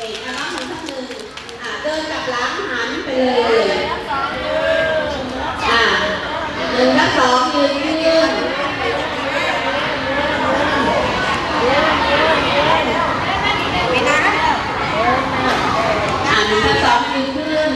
เอกอะนับหนึ่งทับหนึ่งอะเดินกลับหลังหันไปเลยอ่าหนึ่งทับสองยืนขึ้นอะหนึ่งทับสองยืนขึ้น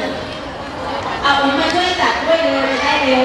เอาผมมาช่วยจัดด้วยเร็วจะได้เร็ว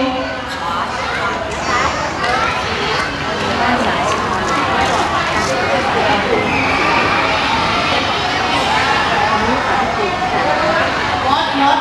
มดมด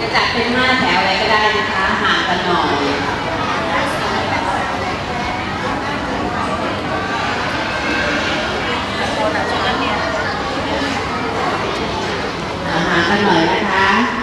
จะจัดเป็นห้าแถวอะไรก็ได้นะคะ ห่างกันหน่อยห่างกันหน่อยนะคะ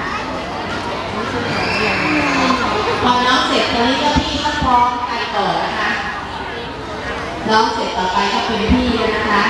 น้องเสร็จต่อไปก็เป็นพี่นะคะ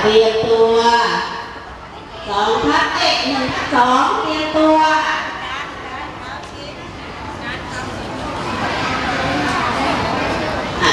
เตรียมตัวสองทับเอกหนึ่งทับสองเตรียมตัว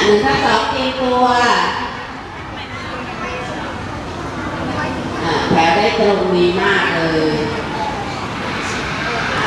หนึ่งทับสองเตรียมตัวแถวได้ตรงดีมากเลย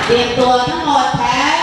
เตรียมตัวทั้งหมดแถว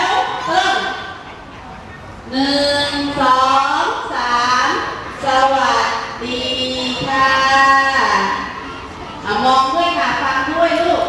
หนึ่งสองสามสวัสดีค่ะอมองด้วยค่ะ ฟังด้วยลูก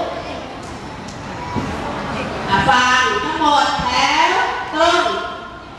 ฟังทั้งหมดแถวตรง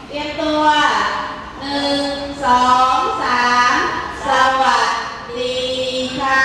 เตรียมตัวหนึ่งสองสามสวัสดีค่ะ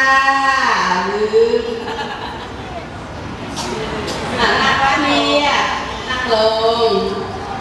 ลืมนั่งนั่งว่านี่นั่งลง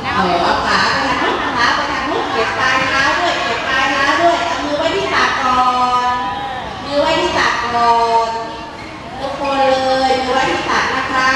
เอาเอาขาไปทางนู้นเอาขาไปทางนู้นเก็บปลายเท้าด้วยเก็บปลายเท้าด้วยเอามือไว้ที่ตักก่อนมือไว้ที่ตักก่อนทุกคนเลยมือไว้ที่ตักนะคะ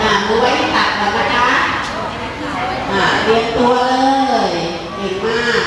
อ่ามือไว้ที่ตักก่อนนะคะอ่า เรียงตัวเลยเก่งมาก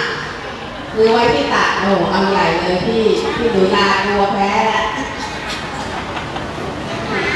มือไว้ที่ตักโอ้เอาใหญ่เลยพี่พี่ดูนากลัวแพ้แล้ว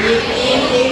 ยิ้มยิ้มยิ้ม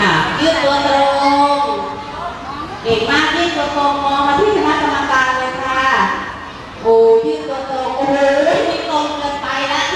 อะยืดตัวตรงเก่งมากยืดตัวตรงมองมาที่คณะกรรมการเลยค่ะโอ้ยืดตัวตรงโอ้โหนี่ตรงเกินไปแล้ว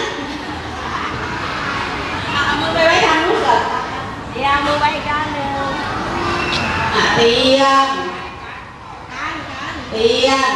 อะเอามือไปไว้ทางนู้นก่อน เดี๋ยวมือไว้อีกด้านหนึ่ง อะ เตียงเตียง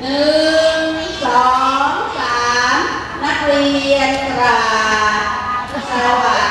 หนึ่งสองสามนักเรียนกราบสวัส